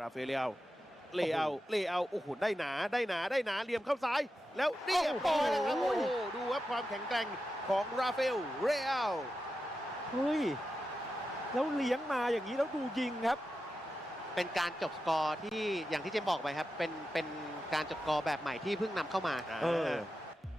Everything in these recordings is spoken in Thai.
ราฟาเอลเลอาเลอาเลอาโอ้โหได้หนาได้หนาได้หนาเหลี่ยมเข้าซ้าย แล้วเรียบร้อยนะครับโอ้โอ้โหโหดูครับความแข็งแกร่งของราฟาเอลเรอัลเฮ้ยแล้วเลี้ยงมาอย่างนี้แล้วดูยิงครับ เป็นการจบสกอร์ที่อย่างที่เจมส์บอกไปครับ เป็นเป็นการจบสกอร์แบบใหม่ที่เพิ่งนำเข้ามาเออ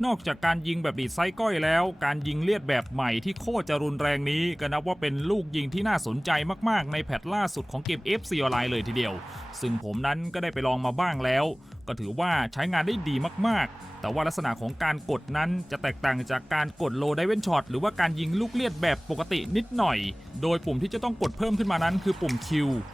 นอกจากการยิงแบบดีดไซก้อยแล้ว การยิงเลียดแบบใหม่ที่โคตรจะรุนแรงนี้ ก็นับว่าเป็นลูกยิงที่น่าสนใจมากๆ ในแพทล่าสุดของเกม FC ออนไลน์เลยทีเดียว ซึ่งผมนั้นก็ได้ไปลองมาบ้างแล้ว ก็ถือว่าใช้งานได้ดีมากๆ แต่ว่าลักษณะของการกดนั้นจะแตกต่างจากการกดโลไดเวนช็อตหรือว่าการยิงลูกเลียดแบบปกตินิดหน่อย โดยปุ่มที่จะต้องกดเพิ่มขึ้นมานั้น คือปุ่ม Q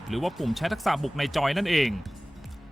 หรือว่าปุ่มใช้ทักษะบุกในจอยนั่นเอง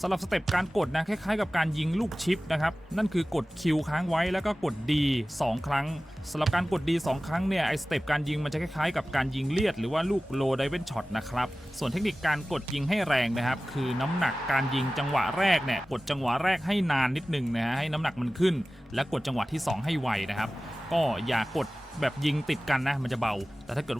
สำหรับสเต็ปการกดนะคล้ายๆกับการยิงลูกชิปนะครับนั่นคือกด Q ค้างไว้แล้วก็กด D 2ครั้งสำหรับการกด D 2ครั้งเนี่ยไอสเต็ปการยิงมันจะคล้ายๆกับการยิงเลียดหรือว่าลูกโลไดเวนช็อตนะครับส่วนเทคนิคการกดยิงให้แรงนะครับคือน้ำหนักการยิงจังหวะแรกเนี่ยกดจังหวะแรกให้นานนิดนึงนะฮะให้น้ำหนักมันขึ้น และกดจังหวะที่ 2 ให้ไวนะครับก็อย่ากด แบบยิงติดกันนะมันจะเบา แต่ถ้าเกิด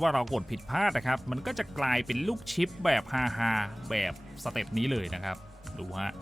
ว่าเรากดผิดพลาดนะครับ มันก็จะกลายเป็นลูกชิปแบบฮาฮาแบบสเต็ปนี้เลยนะครับ ดูฮะ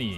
นี่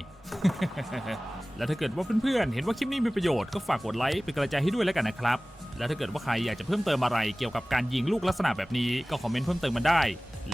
แล้วถ้าเกิดว่าเพื่อนๆ เห็นว่าคลิปนี้มีประโยชน์ก็ฝากกดไลค์เป็นกำลังใจให้ด้วยแล้วกันนะครับ แล้วถ้าเกิดว่าใครอยากจะเพิ่มเติมอะไรเกี่ยวกับการยิงลูกลักษณะแบบนี้ก็คอมเมนต์เพิ่มเติมมาได้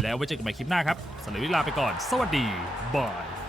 แล้วไว้เจอกันใหม่คลิปหน้าครับสำหรับเวลาไปก่อน สวัสดีบาย